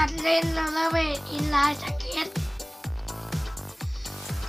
หัดเล่น rollerblade inline skate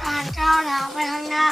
การก้าวเท้าไปข้างหน้า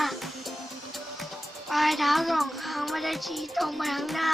ปลายเท้าสองข้างไม่ได้ชี้ตรงไปข้างหน้า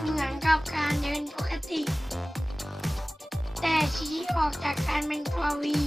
เหมือนกับการเดินปกติ แต่ชี้ออกจากการเป็นตัว V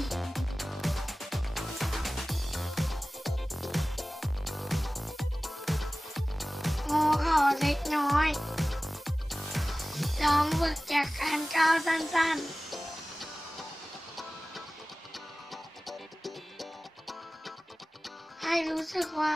งอเข่าเล็กน้อย ลองฝึกจากการก้าวสั้นๆ ให้รู้สึกว่า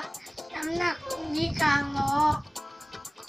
น้ำหนักลงที่กลางล้อ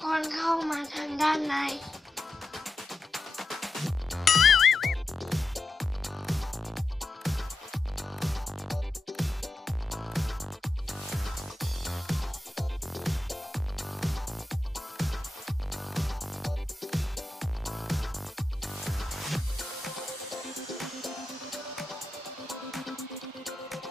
ค่อนเข้ามาทางด้านใน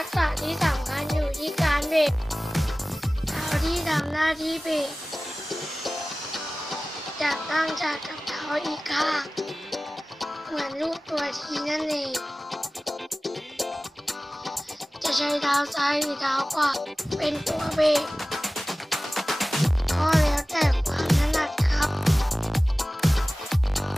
ทักษะที่สำคัญอยู่ที่การเบรกเท้าที่ทำหน้าที่เบรกจะตั้งฉากกับเท้าอีกข้างเหมือนรูปตัวทีนั่นเอง จะใช้เท้าซ้ายหรือเท้าขวาเป็นตัวเบรก